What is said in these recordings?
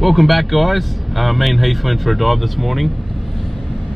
Welcome back guys. Uh, me and Heath went for a dive this morning.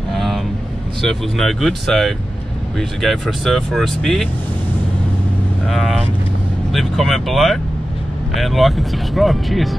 Um, the surf was no good so we usually go for a surf or a spear. Um, leave a comment below and like and subscribe. Cheers.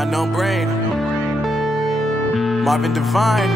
Unknown brain. Marvin Divine.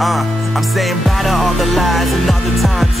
Uh, I'm saying bye to all the lies and all the times